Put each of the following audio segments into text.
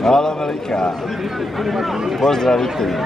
Hvala velika. Pozdravite mi.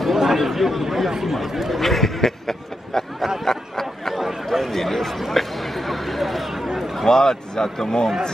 Hvala ti za to, momci.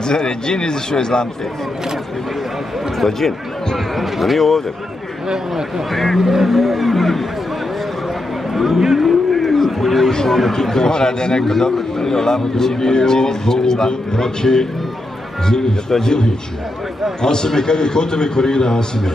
Zar je džin izašao iz lampe? Je džin. A nije ovdje. Mora da je neko dobro prilio lampu, džin izašao iz lampe. Je? Zilić. Asime, kak je kod tebe korida, Asime?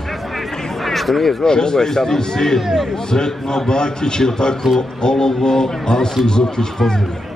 Što nije zvao, mogo je samo. 16.7. Sretno Bakić, ili tako, Olovo, Asim Zukić, pozdravlja.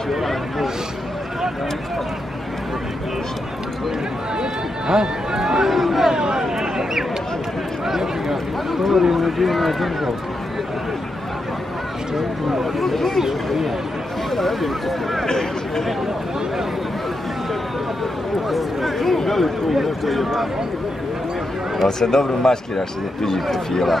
Da se dobro maskiraš se tuđi profila.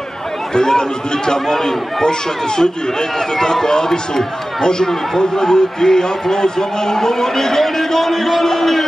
jedan, po jedan uzbika, molim, pošaljte sudiju, rekli ste tako Adisu, možemo li pozdraviti aplauzom ovu goli, goli, goli, goli!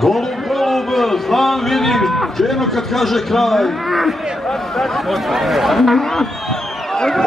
Golub, golub, znam, vidim, Dženo kad kaže kraj.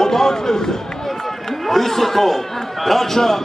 Odakle ste? Visoko, braća,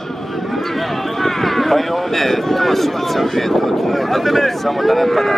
Pa i ovdje, to sunce uvije, to, to, to, samo da ne pada.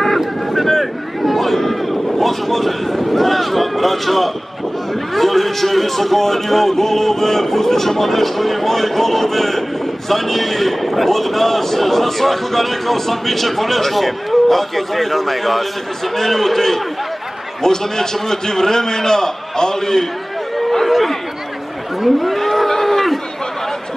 Može, može. Braća, braća. Zeliće, visoko nivo golube, pustit ćemo nešto i moje golube. Za njih, od nas, za svakoga rekao sam, bit će po nešto. Ako za nekog ne neka se ne ljuti. Možda nećemo imati vremena, ali...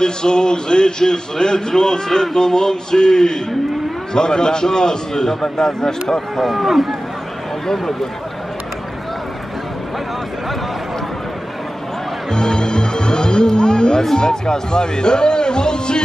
od Adisovog zeće, sretno, sretno momci. Svaka čast. Dobar dan za Štokholm. Da Švedska slavi, da. Ej, momci!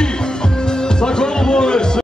Za golubove